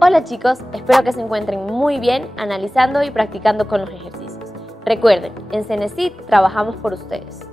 Hola chicos, espero que se encuentren muy bien analizando y practicando con los ejercicios. Recuerden, en Cenecit trabajamos por ustedes.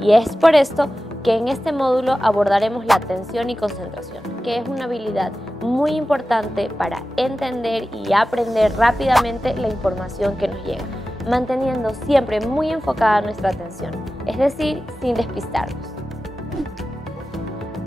Y es por esto que en este módulo abordaremos la atención y concentración, que es una habilidad muy importante para entender y aprender rápidamente la información que nos llega, manteniendo siempre muy enfocada nuestra atención, es decir, sin despistarnos.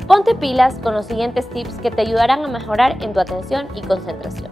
Ponte pilas con los siguientes tips que te ayudarán a mejorar en tu atención y concentración.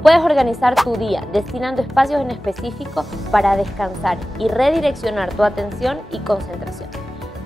Puedes organizar tu día destinando espacios en específico para descansar y redireccionar tu atención y concentración.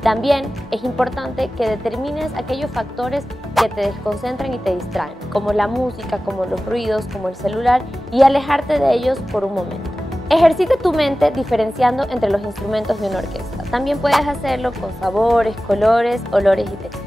También es importante que determines aquellos factores que te desconcentran y te distraen, como la música, como los ruidos, como el celular, y alejarte de ellos por un momento. Ejercita tu mente diferenciando entre los instrumentos de una orquesta. También puedes hacerlo con sabores, colores, olores y texturas.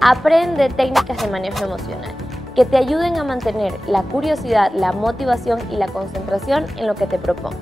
Aprende técnicas de manejo emocional que te ayuden a mantener la curiosidad, la motivación y la concentración en lo que te propongas.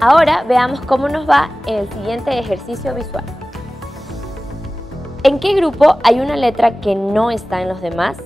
Ahora veamos cómo nos va en el siguiente ejercicio visual. ¿En qué grupo hay una letra que no está en los demás?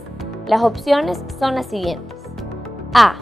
Las opciones son las siguientes. A.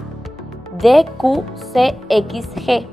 D, Q, C, X, G.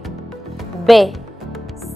B.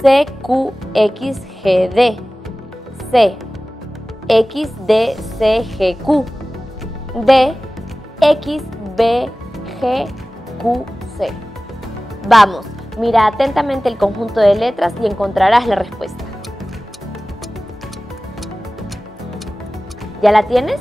C, Q, X, G, D. C. X, D, C, G, Q. D, X, B, G, Q, C. Vamos, mira atentamente el conjunto de letras y encontrarás la respuesta. ¿Ya la tienes?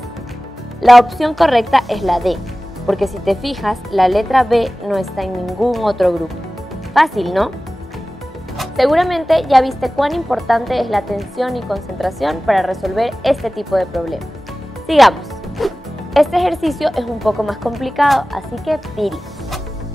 La opción correcta es la D, porque si te fijas, la letra B no está en ningún otro grupo. Fácil, ¿no? Seguramente ya viste cuán importante es la atención y concentración para resolver este tipo de problemas. Sigamos. Este ejercicio es un poco más complicado, así que pilas.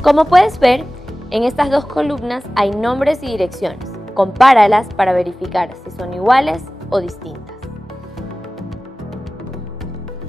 Como puedes ver, en estas dos columnas hay nombres y direcciones. Compáralas para verificar si son iguales o distintas.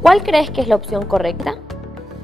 ¿Cuál crees que es la opción correcta?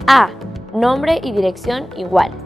A. Nombre y dirección iguales.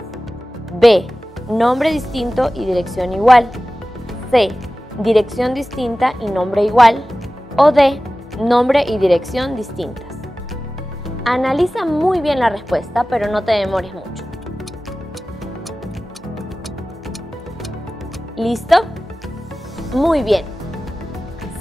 B. Nombre distinto y dirección igual. C. Dirección distinta y nombre igual. O D. Nombre y dirección distintas. Analiza muy bien la respuesta, pero no te demores mucho. ¿Listo? Muy bien.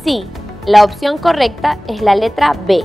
Sí, la opción correcta es la letra B,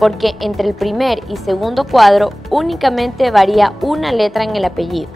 porque entre el primer y segundo cuadro únicamente varía una letra en el apellido.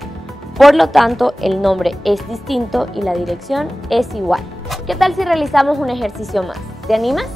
Por lo tanto, el nombre es distinto y la dirección es igual. ¿Qué tal si realizamos un ejercicio más? ¿Te animas?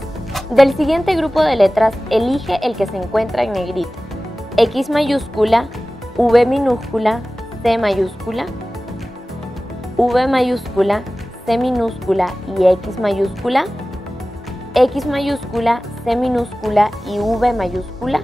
Del siguiente grupo de letras, elige el que se encuentra en negrito. X mayúscula, V minúscula, C mayúscula, V mayúscula, C minúscula y X mayúscula, X mayúscula, C minúscula y V mayúscula,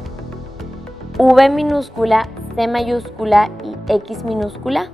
V minúscula, C mayúscula y X minúscula,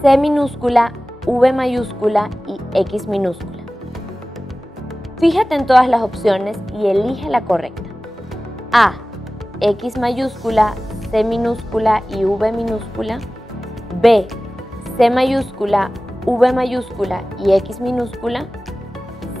C minúscula, V mayúscula y X minúscula. Fíjate en todas las opciones y elige la correcta. A. X mayúscula, C minúscula y V minúscula. B. C mayúscula, V mayúscula y X minúscula.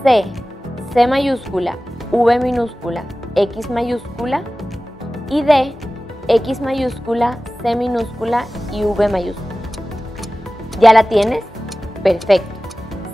C. C mayúscula, V minúscula, X mayúscula. Y D. X mayúscula, C minúscula y V mayúscula. ¿Ya la tienes? Perfecto.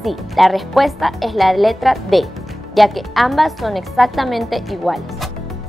Sí, la respuesta es la letra D, ya que ambas son exactamente iguales.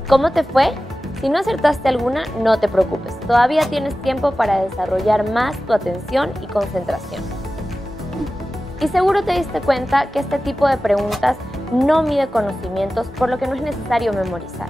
¿Cómo te fue? Si no acertaste alguna, no te preocupes. Todavía tienes tiempo para desarrollar más tu atención y concentración. Y seguro te diste cuenta que este tipo de preguntas no mide conocimientos, por lo que no es necesario memorizar.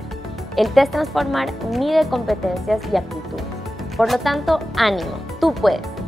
El test transformar mide competencias y aptitudes. Por lo tanto, ánimo, tú puedes.